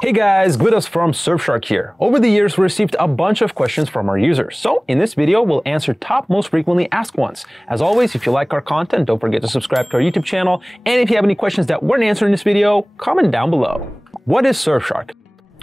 Hey guys, Gvidos from Surfshark here. Over the years, we received a bunch of questions from our users. So in this video, we'll answer top most frequently asked ones. As always, if you like our content, don't forget to subscribe to our YouTube channel. And if you have any questions that weren't answered in this video, comment down below. What is Surfshark?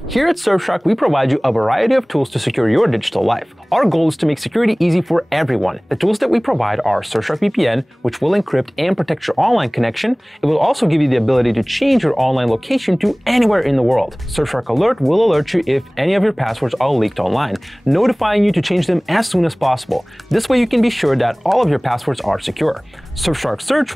Here at Surfshark, we provide you a variety of tools to secure your digital life. Our goal is to make security easy for everyone. The tools that we provide are Surfshark VPN, which will encrypt and protect your online connection. It will also give you the ability to change your online location to anywhere in the world. Surfshark Alert will alert you if any of your passwords are leaked online, notifying you to change them as soon as possible. This way you can be sure that all of your passwords are secure. Surfshark Search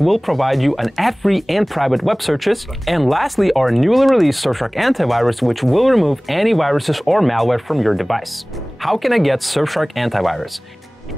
will provide you an ad-free and private web searches. And lastly, our newly released Surfshark Antivirus, which will remove any viruses or malware from your device. How can I get Surfshark Antivirus?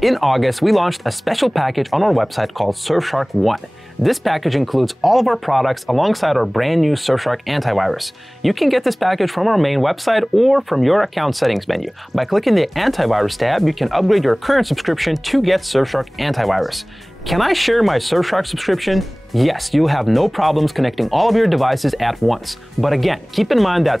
In August, we launched a special package on our website called Surfshark One. This package includes all of our products alongside our brand new Surfshark antivirus. You can get this package from our main website or from your account settings menu. By clicking the antivirus tab, you can upgrade your current subscription to get Surfshark antivirus. Can I share my Surfshark subscription? Yes, you'll have no problems connecting all of your devices at once. But again, keep in mind that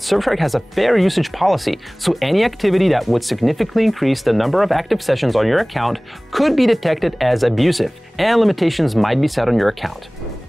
Surfshark has a fair usage policy, so any activity that would significantly increase the number of active sessions on your account could be detected as abusive, and limitations might be set on your account.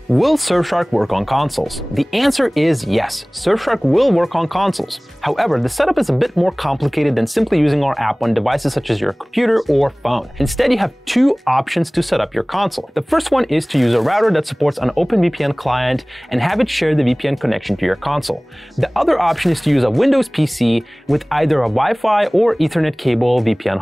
Will Surfshark work on consoles? The answer is yes, Surfshark will work on consoles. However, the setup is a bit more complicated than simply using our app on devices such as your computer or phone. Instead, you have two options to set up your console. The first one is to use a router that supports an OpenVPN client and have it share the VPN connection to your console. The other option is to use a Windows PC with either a Wi-Fi or Ethernet cable VPN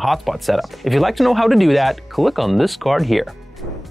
hotspot setup. If you'd like to know how to do that, click on this card here.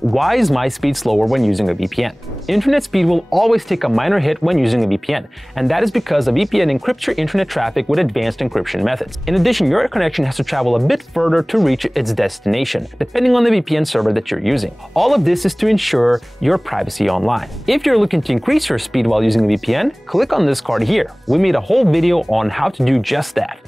Why is my speed slower when using a VPN? Internet speed will always take a minor hit when using a VPN, and that is because a VPN encrypts your internet traffic with advanced encryption methods. In addition, your connection has to travel a bit further to reach its destination, depending on the VPN server that you're using. All of this is to ensure your privacy online. If you're looking to increase your speed while using a VPN, click on this card here. We made a whole video on how to do just that.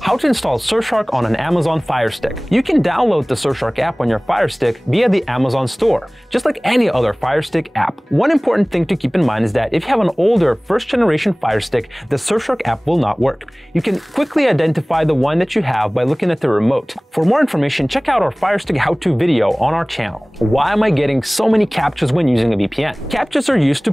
How to install Surfshark on an Amazon Fire Stick. You can download the Surfshark app on your Fire Stick via the Amazon store, just like any other Fire Stick app. One important thing to keep in mind is that if you have an older first generation Fire Stick, the Surfshark app will not work. You can quickly identify the one that you have by looking at the remote. For more information, check out our Fire Stick how-to video on our channel. Why am I getting so many CAPTCHAs when using a VPN? CAPTCHAs are used to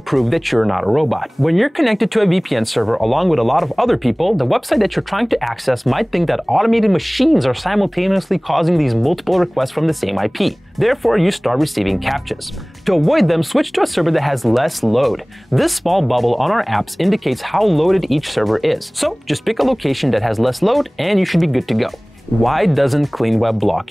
prove that you're not a robot. When you're connected to a VPN server along with a lot of other people, the website that you're trying to access might might think that automated machines are simultaneously causing these multiple requests from the same IP. Therefore, you start receiving CAPTCHAs. To avoid them, switch to a server that has less load. This small bubble on our apps indicates how loaded each server is. So just pick a location that has less load and you should be good to go. Why doesn't CleanWeb block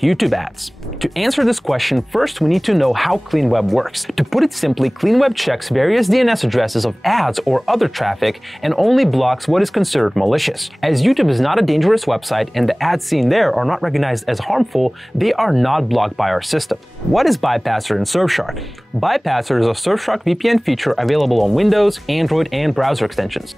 YouTube ads? To answer this question, first we need to know how CleanWeb works. To put it simply, CleanWeb checks various DNS addresses of ads or other traffic and only blocks what is considered malicious. As YouTube is not a dangerous website and the ads seen there are not recognized as harmful, they are not blocked by our system. What is Bypasser in Surfshark? Bypasser is a Surfshark VPN feature available on Windows, Android, and browser extensions.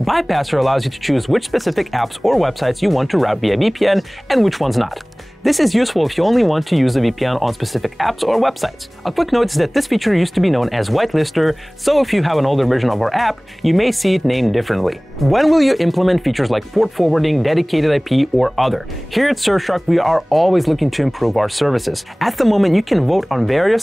Bypasser allows you to choose which specific apps or websites you want to route via VPN and which one's not. This is useful if you only want to use the VPN on specific apps or websites. A quick note is that this feature used to be known as Whitelister, so if you have an older version of our app, you may see it named differently. When will you implement features like port forwarding, dedicated IP, or other? Here at Surfshark, we are always looking to improve our services. At the moment, you can vote on various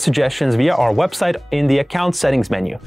suggestions via our website in the account settings menu.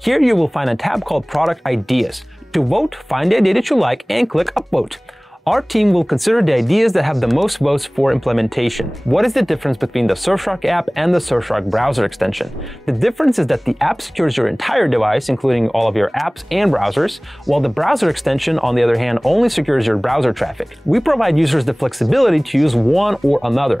Here you will find a tab called Product Ideas. To vote, find the idea that you like and click Upvote. Our team will consider the ideas that have the most votes for implementation. What is the difference between the Surfshark app and the Surfshark browser extension? The difference is that the app secures your entire device, including all of your apps and browsers, while the browser extension, on the other hand, only secures your browser traffic. We provide users the flexibility to use one or another.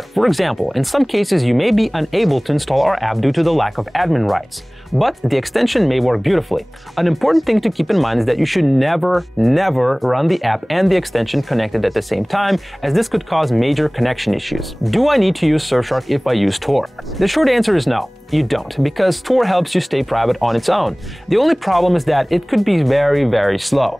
For example, in some cases, you may be unable to install our app due to the lack of admin rights but the extension may work beautifully. An important thing to keep in mind is that you should never, never run the app and the extension connected at the same time, as this could cause major connection issues. Do I need to use Surfshark if I use Tor? The short answer is no you don't, because Tor helps you stay private on its own. The only problem is that it could be very, very slow.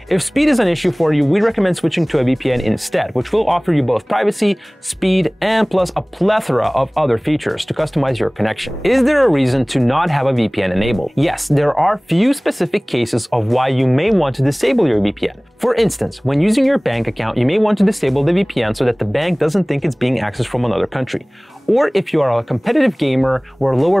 If speed is an issue for you, we recommend switching to a VPN instead, which will offer you both privacy, speed, and plus a plethora of other features to customize your connection. Is there a reason to not have a VPN enabled? Yes, there are few specific cases of why you may want to disable your VPN. For instance, when using your bank account, you may want to disable the VPN so that the bank doesn't think it's being accessed from another country. Or if you are a competitive gamer where lower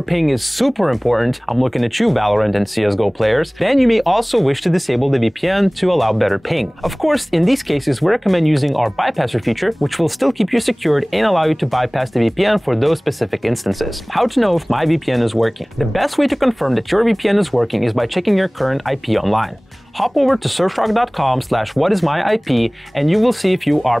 ping is super important, I'm looking at you Valorant and CSGO players, then you may also wish to disable the VPN to allow better ping. Of course, in these cases, we recommend using our bypasser feature, which will still keep you secured and allow you to bypass the VPN for those specific instances. How to know if my VPN is working? The best way to confirm that your VPN is working is by checking your current IP online hop over to surfshark.com slash whatismyip and you will see if you are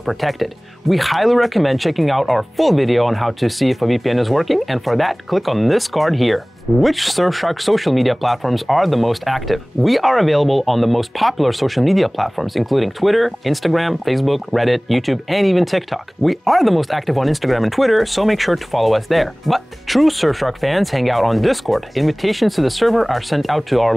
protected. We highly recommend checking out our full video on how to see if a VPN is working, and for that, click on this card here. Which Surfshark social media platforms are the most active? We are available on the most popular social media platforms, including Twitter, Instagram, Facebook, Reddit, YouTube, and even TikTok. We are the most active on Instagram and Twitter, so make sure to follow us there. But true Surfshark fans hang out on Discord. Invitations to the server are sent out to our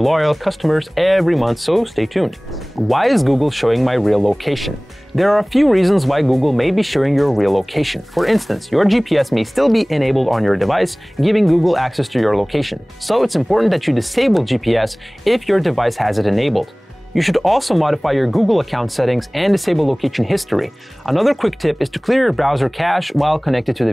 loyal customers every month, so stay tuned. Why is Google showing my real location? There are a few reasons why Google may be sharing your real location. For instance, your GPS may still be enabled on your device, giving Google access to your location. So it's important that you disable GPS if your device has it enabled. You should also modify your Google account settings and disable location history. Another quick tip is to clear your browser cache while connected to the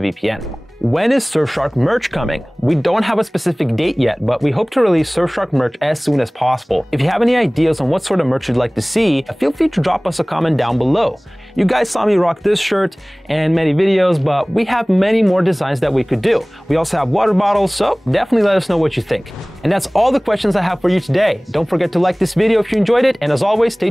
VPN. When is Surfshark merch coming? We don't have a specific date yet, but we hope to release Surfshark merch as soon as possible. If you have any ideas on what sort of merch you'd like to see, feel free to drop us a comment down below. You guys saw me rock this shirt and many videos, but we have many more designs that we could do. We also have water bottles, so definitely let us know what you think. And that's all the questions I have for you today. Don't forget to like this video if you enjoyed it, and as always, stay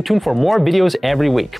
tuned for more videos every week.